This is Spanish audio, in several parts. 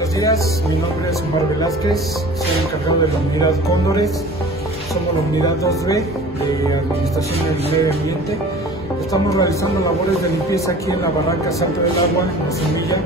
Buenos días, mi nombre es Omar Velázquez, soy encargado de la unidad Cóndores, somos la unidad 2B de Administración del Medio Ambiente. Estamos realizando labores de limpieza aquí en la barranca Salto del Agua, en la Semilla,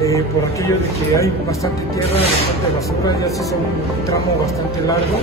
eh, por aquello de que hay bastante tierra, bastante basura, ya se hizo un tramo bastante largo.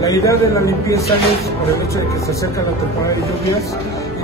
La idea de la limpieza es por el hecho de que se acerca la temporada de lluvias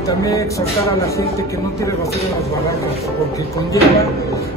también exhortar a la gente que no tire basura en las barrancas, porque conlleva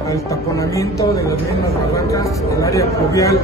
al taponamiento de las mismas barrancas, el área pluvial,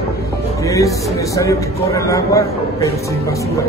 que es necesario que corra el agua, pero sin basura.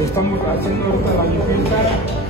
Estamos haciendo la limpieza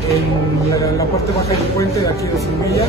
en la, parte baja del puente de aquí de Semilla.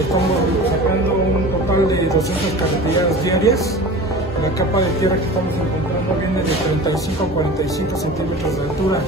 Estamos sacando un total de 200 carreteras diarias. La capa de tierra que estamos encontrando viene de 35 a 45 centímetros de altura.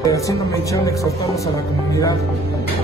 Eh, haciendo mención exhortamos a la comunidad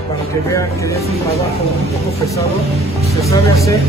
para que vean que es un trabajo un poco pesado, se sabe hacer,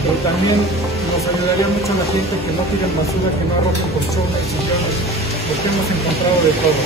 pero también nos ayudaría mucho a la gente que no tiren basura, que no arrojen colchones, sillones, porque hemos encontrado de todo.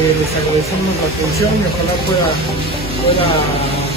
Eh, les agradecemos la atención y ojalá pueda, pueda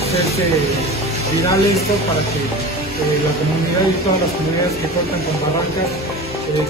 hacerse viral esto para que eh, la comunidad y todas las comunidades que cuentan con barrancas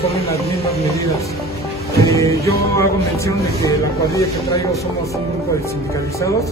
tomen las mismas medidas. Eh, yo hago mención de que la cuadrilla que traigo somos un grupo de sindicalizados,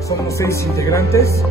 somos seis integrantes.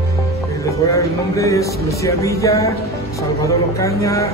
Eh, les voy a dar el nombre, es Lucía Villa, Salvador Ocaña,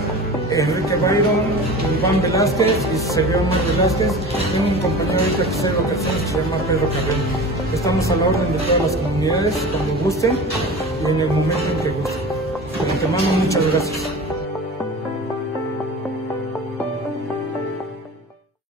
Enrique Byron, Iván Velázquez y Sergio Omar Velázquez. Tengo un compañero está en locaciones que se llama Pedro Carreno. Estamos a la orden de todas las comunidades cuando gusten y en el momento en que gusten. De antemano, muchas gracias.